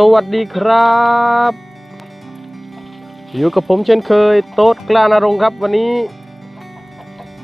สวัสดีครับ อยู่กับผมเช่นเคย โต๊ดกล้านารงครับวันนี้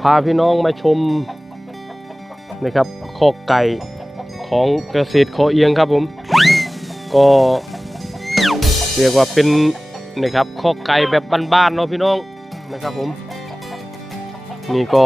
พาพี่น้องมาชมนะครับคอกไก่ของเกษตรคอเอียงครับผม ก็เรียกว่าเป็นนะครับคอกไก่แบบบ้านๆเนาะพี่น้องนะครับผม นี่ก็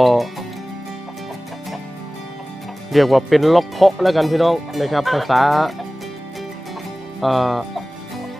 เรียกว่าเป็นล็อกเพาะแล้วกันพี่น้องนะครับ ภาษา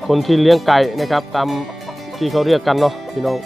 คนที่เลี้ยงไก่นะครับ ตามที่เขาเรียกกันเนาะพี่น้อง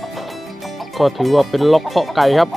ก็ถือว่าเป็นล็อกเพาะไก่ครับ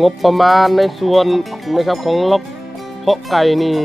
งบประมาณในส่วนนะครับของล็อกเพาะไก่นี่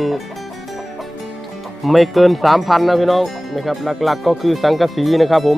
ไม่เกิน 3,000นะพี่น้องนะครับ หลักๆก็คือสังกะสีนะครับผม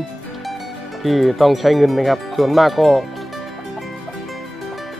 ที่ต้องใช้เงินนะครับ ส่วนมากก็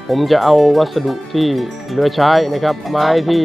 ผมจะเอาวัสดุที่เหลือใช้นะครับ ไม้ที่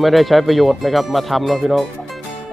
ไม่ได้ใช้ประโยชน์นะครับ มาทำเนาะพี่น้อง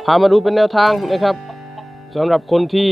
พามาดูเป็นแนวทางนะครับสำหรับคนที่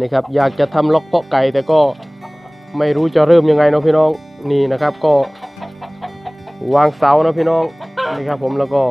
นะครับอยากจะทำล็อกเพาะไก่ แต่ก็ไม่รู้จะเริ่มยังไงเนาะพี่น้องนี่นะครับก็วางเสาเนาะพี่น้องนี่ครับผมแล้วก็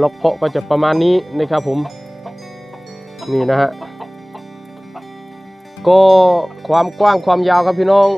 ล็อกเพาะก็จะประมาณนี้นะครับผมนี่นะฮะก็ความกว้างความยาวครับพี่น้อง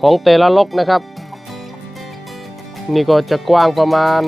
ของแต่ละล็อกนะครับ นี่ก็จะกว้างประมาณ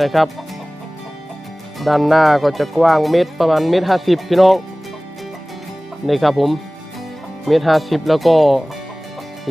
นะครับ ด้านหน้าก็จะกว้างเมตรประมาณเมตรห้าสิบพี่น้องนี่ครับผมเมตรห้าสิบแล้วก็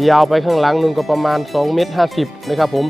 ยาวไปข้างหลังนึงก็ประมาณ2เมตรห้าสิบนะครับผม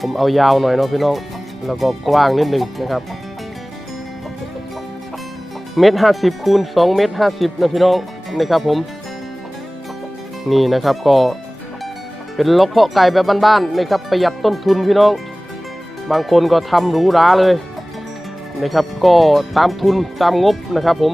ผมเอายาวหน่อยเนาะพี่น้องแล้วก็กว้างนิดหนึงนะครับเมตรห้าสิบคูณ2เมตรห้าสิบนะพี่น้องนะครับผม นี่นะครับก็ เป็นล็อกเพาะไก่แบบบ้านๆนะครับประหยัดต้นทุนพี่น้อง บางคนก็ทำหรูหราเลยนะครับ ก็ตามทุนตามงบนะครับผม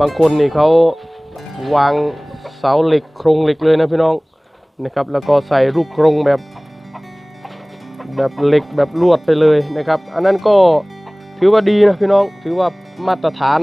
บางคนนี่เขาวางเสาเหล็กโครงเหล็กเลยนะพี่น้องนะครับ แล้วก็ใส่รูปกรงแบบ แบบเหล็กแบบลวดไปเลยนะครับ อันนั้นก็ถือว่าดีนะพี่น้องถือว่ามาตรฐาน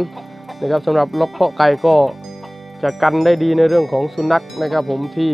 นะครับสำหรับล็อกเพาะไก่ก็จะกันได้ดีในเรื่องของสุนัขนะครับผมที่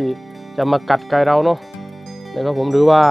จะมากัดไก่เราเนาะนะครับผมหรือว่า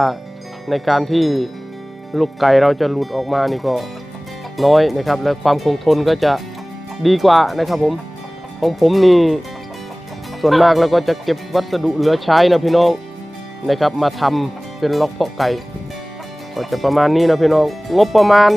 ในการที่ลูกไก่เราจะหลุดออกมานี่ก็น้อยนะครับ และความคงทนก็จะดีกว่านะครับผมของผมนี่ส่วนมากแล้วก็จะเก็บวัสดุเหลือใช้นะพี่น้องนะครับ มาทำเป็นล็อกเพาะไก่ ก็จะประมาณนี้นะพี่น้อง งบประมาณ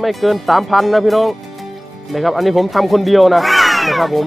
ไม่เกิน3,000นะพี่น้องนะครับ อันนี้ผมทำคนเดียวนะนะครับผม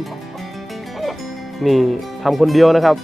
นี่ทำคนเดียวนะครับ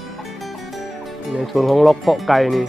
ในส่วนของล็อกเพาะไก่นี่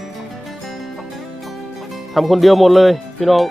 ทำคนเดียวหมดเลยพี่น้อง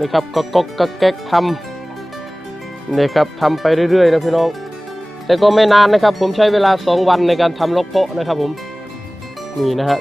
นะครับก็ก็ก็แก๊กทำนะครับทำไปเรื่อยๆนะพี่น้อง แต่ก็ไม่นานนะครับ ผมใช้เวลา 2 วันในการทำล็อกเพาะนะครับผมนี่นะฮะ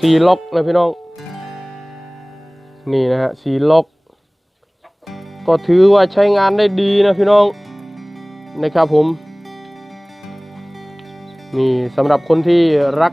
สี่ล็อกนะพี่น้อง นี่นะฮะสี่ล็อก ก็ถือว่าใช้งานได้ดีนะพี่น้องนะครับผมนี่สำหรับคนที่รัก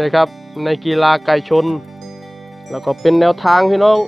นะครับ ในกีฬาไก่ชน แล้วก็เป็นแนวทางพี่น้อง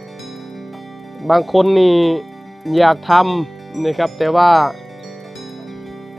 บางคนนี่อยากทำนะครับ แต่ว่า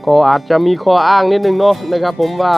ก็อาจจะมีข้ออ้างนิดนึงเนาะนะครับ ผมว่า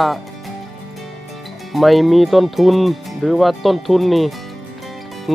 ไม่มีต้นทุนหรือว่าต้นทุนนี่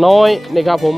น้อยนะครับผม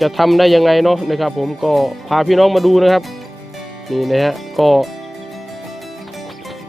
จะทำได้ยังไงเนาะนะครับ ผมก็พาพี่น้องมาดูนะครับ นี่นะฮะก็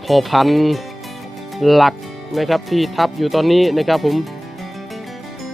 พอพันหลัก นะครับที่ทับอยู่ตอนนี้นะครับผม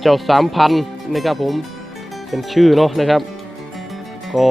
เจ้าสามพันนะครับผมเป็นชื่อเนาะนะครับ ก็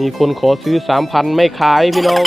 มีคนขอซื้อสามพันไม่ขายพี่น้อง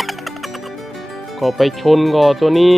ก็ไปชนก็ตัวนี้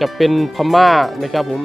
จะเป็นพม่านะครับผม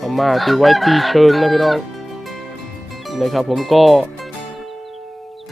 พม่าที่ไว้ตีเชิงนะพี่น้องนะครับผมก็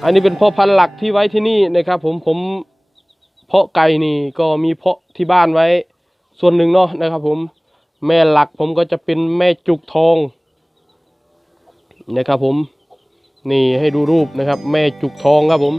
อันนี้เป็นพ่อพันธุ์หลักที่ไว้ที่นี่นะครับ ผมผมเพาะไก่นี่ก็มีเพาะที่บ้านไว้ ส่วนหนึ่งเนาะนะครับ ผมแม่หลักผมก็จะเป็นแม่จุกทองนะครับผมนี่ให้ดูรูปนะครับ แม่จุกทองครับผม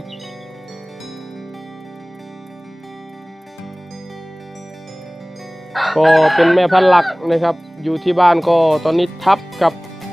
ก็เป็นแม่พันหลักนะครับ อยู่ที่บ้านก็ตอนนี้ทับกับ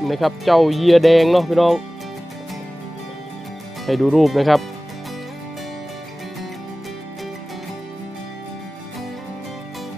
นะครับ เจ้าเยียแดงเนาะพี่น้อง ให้ดูรูปนะครับ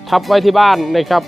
ทับไว้ที่บ้านนะครับ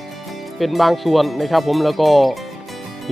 เป็นบางส่วนนะครับ ผมแล้วก็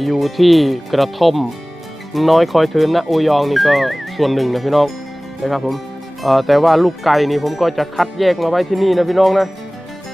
อยู่ที่กระท่อมน้อยคอยเทินนะโอยองนี่ก็ส่วนหนึ่งนะพี่น้องนะครับผมแต่ว่าลูกไก่นี่ผมก็จะคัดแยกมาไว้ที่นี่นะพี่น้องนะ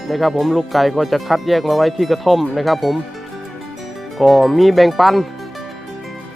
นะครับ ผมลูกไก่ก็จะคัดแยกมาไว้ที่กระท่อมนะครับ ผมก็มีแบ่งปัน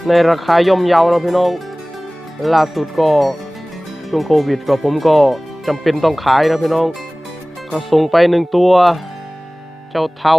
ในราคาย่อมเยานะพี่น้องล่าสุดก็ช่วงโควิดก็ผมก็จำเป็นต้องขายนะพี่น้อง ก็ส่งไปหนึ่งตัว เจ้าเทา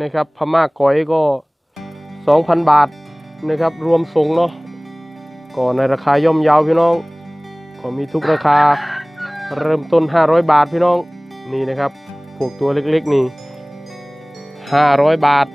นะครับพม่าก้อยก็2,000บาทนะครับ รวมส่งเนาะก็ในราคาย่อมเยาวพี่น้อง ก็มีทุกราคาเริ่มต้น 500 บาทพี่น้องนี่นะครับพวกตัวเล็กๆนี่500 บาท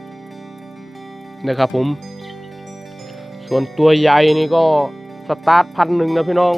นะครับผม ส่วนตัวใหญ่นี่ก็สตาร์ทพันหนึ่งนะพี่น้อง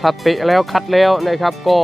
ถ้าเตะแล้วคัดแล้วนะครับก็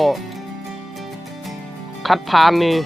คัดผ่านนี่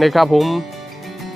นะครับผม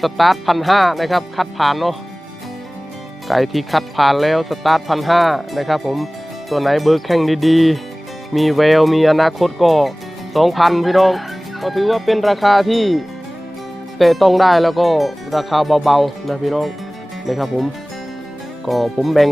สตาร์ทพันห้านะครับ คัดผ่านเนาะไก่ที่คัดผ่านแล้วสตาร์ทพันห้านะครับ ผมตัวไหนเบอร์แข้งดีๆ มีแววมีอนาคตก็สองพันพี่น้อง ก็ถือว่าเป็นราคาที่เตะต้องได้แล้วก็ราคาเบาๆนะพี่น้องนะครับผมก็ผมแบ่ง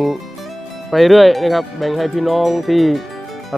ไปเรื่อยนะครับ แบ่งให้พี่น้องที่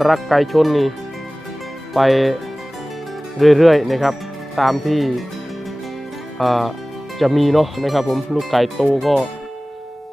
รักไก่ชนนี่ไป เรื่อยๆนะครับ ตามที่จะมีเนาะนะครับ ผมลูกไก่โตก็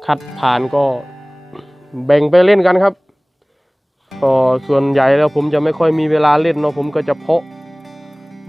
คัดผ่านก็แบ่งไปเล่นกันครับก็ส่วนใหญ่แล้วผมจะไม่ค่อยมีเวลาเล่นเนาะผมก็จะเพาะ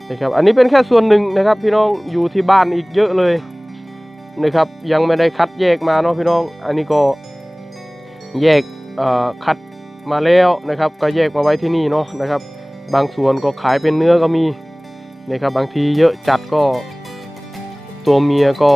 นะครับ อันนี้เป็นแค่ส่วนหนึ่งนะครับ พี่น้องอยู่ที่บ้านอีกเยอะเลยนะครับ ยังไม่ได้คัดแยกมาเนาะพี่น้อง อันนี้ก็แยกคัดมาแล้วนะครับ ก็แยกมาไว้ที่นี่เนาะนะครับ บางส่วนก็ขายเป็นเนื้อก็มีนะครับบางทีเยอะจัดก็ตัวเมียก็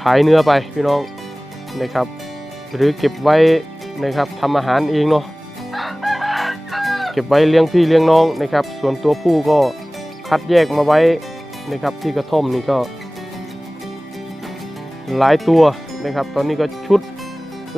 ขายเนื้อไปพี่น้องนะครับ หรือเก็บไว้นะครับทำอาหารเองเนาะเก็บไว้เลี้ยงพี่เลี้ยงน้องนะครับ ส่วนตัวผู้ก็คัดแยกมาไว้นะครับ ที่กระท่อมนี่ก็ หลายตัวนะครับ ตอนนี้ก็ชุด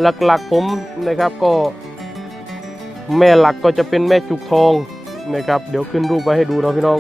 หลักๆผมนะครับก็ แม่หลักก็จะเป็นแม่จุกทองนะครับ เดี๋ยวขึ้นรูปไว้ให้ดูนะพี่น้อง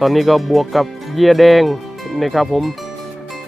ตอนนี้ก็บวกกับเยียแดงนะครับผม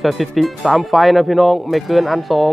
สถิติ 3 ไฟนะพี่น้องไม่เกินอันสอง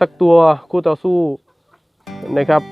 สักตัวคู่ต่อสู้นะครับ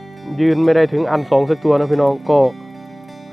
ยืนไม่ได้ถึงอันสองสักตัวนะพี่น้องก็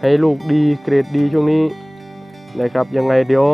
ให้ลูกดีเกรดดีช่วงนี้นะครับยังไงเดี๋ยว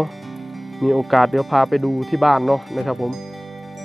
มีโอกาสเดี๋ยวพาไปดูที่บ้านเนาะนะครับผม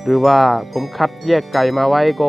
หรือว่าผมคัดแยกไก่มาไว้ก็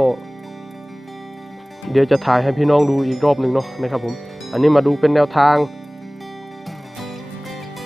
เดี๋ยวจะถ่ายให้พี่น้องดูอีกรอบหนึ่งเนาะนะครับผม อันนี้มาดูเป็นแนวทาง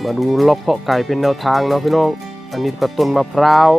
มาดูล็อกเพาะไก่เป็นแนวทางเนาะพี่น้อง อันนี้ก็ต้นมะพร้าว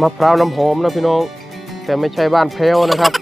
มะพร้าวน้ำหอมนะพี่น้อง แต่ไม่ใช่บ้านแพ้วนะครับ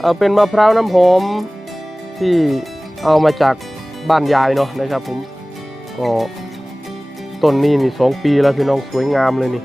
เอาเป็นมะพร้าวน้ำหอมที่เอามาจากบ้านยายเนาะนะครับผม ก็ต้นนี้นี่สองปีแล้วพี่น้องสวยงามเลยนี่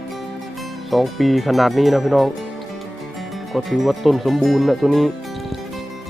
สองปีขนาดนี้นะพี่น้อง ก็ถือว่าต้นสมบูรณ์นะตัวนี้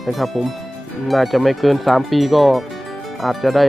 นะครับผมน่าจะไม่เกิน 3 ปีก็อาจจะได้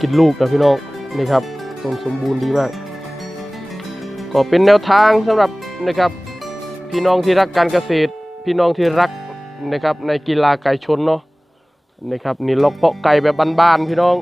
กินลูกนะพี่น้องนี่ครับต้นสมบูรณ์ดีมาก ก็เป็นแนวทางสำหรับนะครับพี่น้องที่รักการเกษตร พี่น้องที่รักนะครับในกีฬาไก่ชนเนาะนะครับนี่ล็อกเพาะไก่แบบบ้านๆพี่น้อง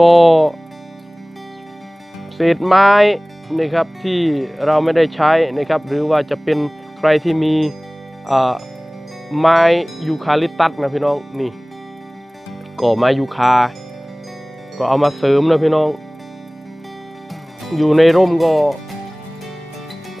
ก็เศษไม้นะครับที่เราไม่ได้ใช้นะครับ หรือว่าจะเป็นใครที่มีอ่าไม้ยูคาลิปตัสนะพี่น้องนี่ก็ไม้ยูคา ก็เอามาเสริมนะพี่น้อง อยู่ในร่มก็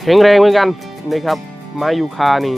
แข็งแรงเหมือนกันนะครับ ไม้ยูคานี่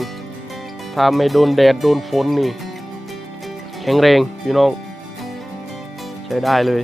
ถ้าไม่โดนแดดโดนฝนนี่ แข็งแรงพี่น้อง ใช้ได้เลย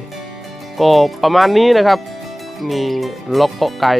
ก็ประมาณนี้นะครับนี่ล็อกเพาะไก่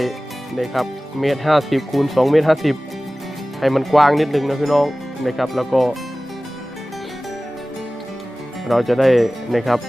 นะครับเมตรห้าสิบคูณสองเมตรห้าสิบให้มันกว้างนิดนึงนะพี่น้องนะครับ แล้วก็ เราจะได้นะครับ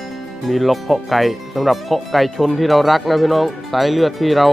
มีล็อกเพาะไก่สำหรับเพาะไก่ชนที่เรารักนะพี่น้องสายเลือดที่เรา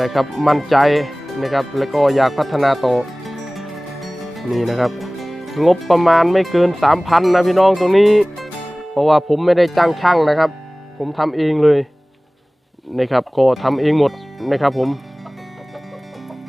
นะครับมั่นใจนะครับ แล้วก็อยากพัฒนาต่อนี่นะครับ งบประมาณไม่เกิน 3,000นะพี่น้องตรงนี้ เพราะว่าผมไม่ได้จ้างช่างนะครับ ผมทำเองเลยนะครับก็ทำเองหมดนะครับผม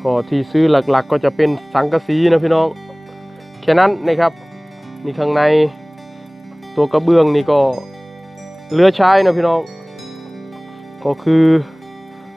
ก็ที่ซื้อหลักๆก็จะเป็นสังกะสีนะพี่น้องแค่นั้นนะครับนี่ข้างในตัวกระเบื้องนี่ก็เลือใช้นะพี่น้อง ก็คือ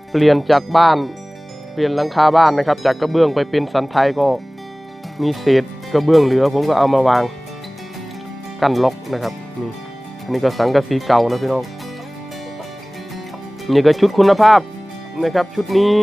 เปลี่ยนจากบ้านเปลี่ยนหลังคาบ้านนะครับ จากกระเบื้องไปเป็นสันไทยก็มีเศษกระเบื้องเหลือ ผมก็เอามาวางกั้นล็อกนะครับนี่อันนี้ก็สังกะสีเก่านะพี่น้อง นี่ก็ชุดคุณภาพนะครับ ชุดนี้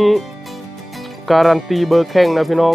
การันตีเบอร์แข้งนะพี่น้อง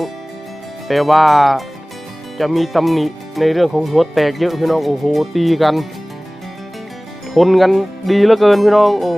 แต่ว่าจะมีตำหนิในเรื่องของหัวแตกเยอะพี่น้องโอ้โหตีกันทนกันดีเหลือเกินพี่น้องโอ้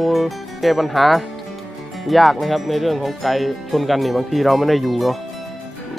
แก้ปัญหายากนะครับ ในเรื่องของไก่ชนกันนี่บางทีเราไม่ได้อยู่เนาะ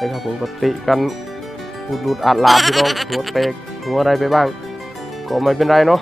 นะครับผมก็ติกันอุดดูดอัดลาพี่น้องหัวแตกหัวอะไรไปบ้าง ก็ไม่เป็นไรเนาะ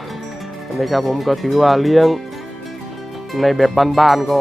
นะครับผมก็ถือว่าเลี้ยง ในแบบบ้านๆก็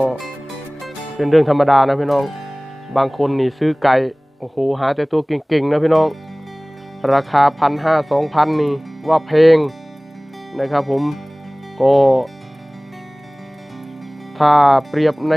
เป็นเรื่องธรรมดานะพี่น้อง บางคนนี่ซื้อไก่โอ้โหหาแต่ตัวเก่งๆนะพี่น้อง ราคาพันห้าสองพันนี่ว่าเพลงนะครับผมก็ถ้าเปรียบใน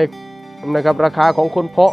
นะครับราคาของคนเพาะ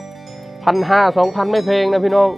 พันห้าสองพันไม่เพลงนะพี่น้อง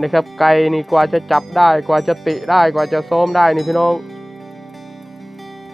นะครับไก่นี่กว่าจะจับได้กว่าจะตะได้กว่าจะซ้อมได้นี่พี่น้อง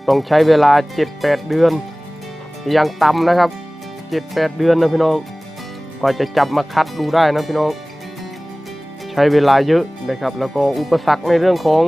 ต้องใช้เวลา7-8เดือน ย่างต่ำนะครับ7-8เดือนนะพี่น้องกว่าจะจับมาคัดดูได้นะพี่น้องใช้เวลาเยอะนะครับ แล้วก็อุปสรรคในเรื่องของ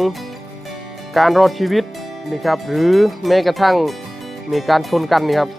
การรอดชีวิตนะครับ หรือแม้กระทั่งมีการชนกันนี่ครับ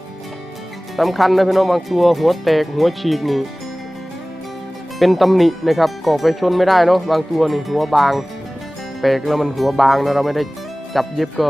สำคัญนะพี่น้องบางตัวหัวแตกหัวฉีกนี่ เป็นตำหนินะครับก่อไปชนไม่ได้เนาะบางตัวนี่หัวบางแตกแล้วมันหัวบางนะเราไม่ได้จับเย็บก็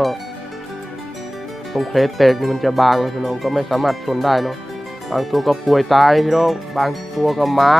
ตรงเพลทแตกนี่มันจะบางนะพี่น้องก็ไม่สามารถชนได้เนาะบางตัวก็ป่วยตายพี่น้องบางตัวก็หมา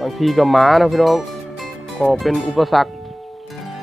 บางทีก็หมานะพี่น้องก็เป็นอุปสรรค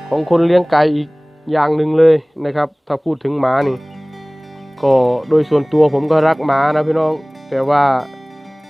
ของคนเลี้ยงไก่อีกอย่างหนึ่งเลยนะครับ ถ้าพูดถึงหมานี่ ก็โดยส่วนตัวผมก็รักหมานะพี่น้อง แต่ว่า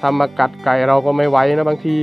ทำมากัดไก่เราก็ไม่ไหวนะบางที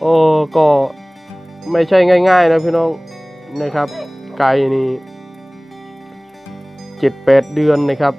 โอ้ก็ไม่ใช่ง่าย ๆ นะพี่น้องนะครับ ไก่นี่ เจ็ดแปดเดือนนะครับ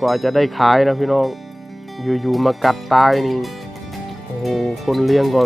กว่าจะได้ขายนะพี่น้อง อยู่ๆมากัดตายนี่ โอ้โห คนเลี้ยงก็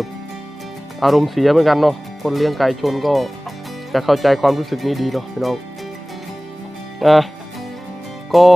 อารมณ์เสียเหมือนกันเนาะ คนเลี้ยงไก่ชนก็จะเข้าใจความรู้สึกนี้ดีเนาะพี่น้อง อะ ก็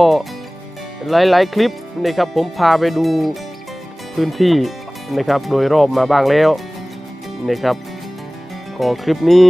หลายๆคลิปนะครับผมพาไปดูพื้นที่นะครับโดยรอบมาบ้างแล้วนะครับก็คลิปนี้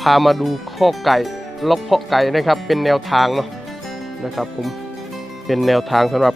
พามาดูข้อไก่ ล็อกเพาะไก่นะครับเป็นแนวทางเนาะนะครับผมเป็นแนวทางสำหรับ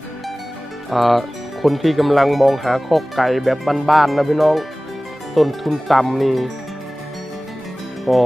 คนที่กำลังมองหาข้อกไก่แบบบ้านๆนะพี่น้องต้นทุนต่ำนี่ก็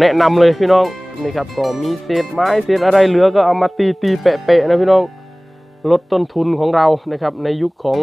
แนะนำเลยพี่น้องนี่ครับก็มีเศษไม้เศษอะไรเหลือก็เอามาตีตีๆแปะๆนะพี่น้องลดต้นทุนของเรานะครับ ในยุคของ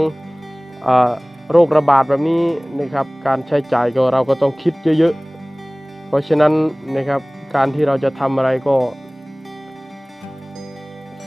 อโรคระบาดแบบนี้นะครับ การใช้จ่ายก็เราก็ต้องคิดเยอะๆ เพราะฉะนั้นนะครับ การที่เราจะทำอะไรก็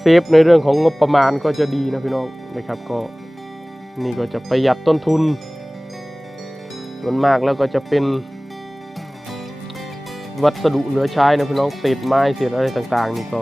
เซฟในเรื่องของงบประมาณก็จะดีนะพี่น้องนะครับก็นี่ก็จะประหยัดต้นทุน ส่วนมากแล้วก็จะเป็น วัสดุเหลือใช้นะพี่น้องเศษไม้เศษอะไรต่างๆ นี่ก็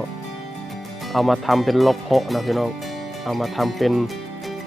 เอามาทำเป็นล็อกเพาะนะพี่น้องเอามาทำเป็น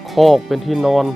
โคกเป็นที่นอน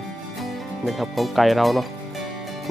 นะครับของไก่เราเนาะ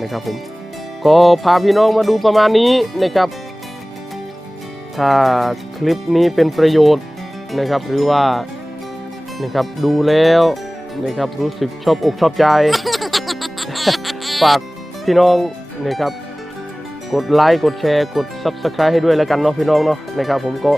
นะครับผมก็พาพี่น้องมาดูประมาณนี้นะครับ ถ้าคลิปนี้เป็นประโยชน์นะครับ หรือว่านะครับดูแล้วนะครับรู้สึกชอบอกชอบใจ ฝากพี่น้องนะครับ กดไลค์กดแชร์กด Subscribe ให้ด้วยแล้วกันเนาะพี่น้องเนาะนะครับ ผมก็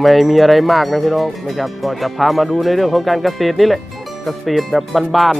ไม่มีอะไรมากนะพี่น้องนะครับ ก็จะพามาดูในเรื่องของการเกษตรนี่แหละ เกษตรแบบบ้าน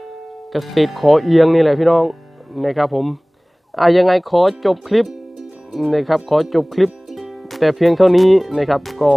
ๆเกษตรขอเอียงนี่แหละพี่น้องนะครับผมอะยังไงขอจบคลิป นะครับขอจบคลิปแต่เพียงเท่านี้นะครับก็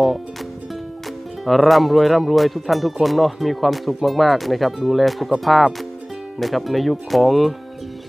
ร่ำรวยร่ำรวยทุกท่านทุกคนเนาะมีความสุขมากๆนะครับ ดูแลสุขภาพนะครับในยุคของ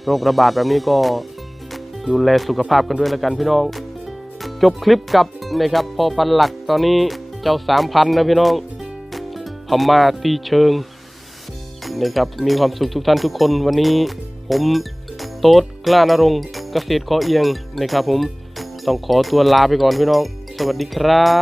โรคระบาดแบบนี้ก็ดูแลสุขภาพกันด้วยแล้วกันพี่น้อง จบคลิปกับนะครับพอปันหลักตอนนี้เจ้าสามพันนะพี่น้องพม่าตีเชิงนะครับมีความสุขทุกท่านทุกคนวันนี้ผมโต๊ดกล้านรงค์ เกษตรขอเอียงนะครับผมต้องขอตัวลาไปก่อนพี่น้อง สวัสดีครั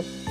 บ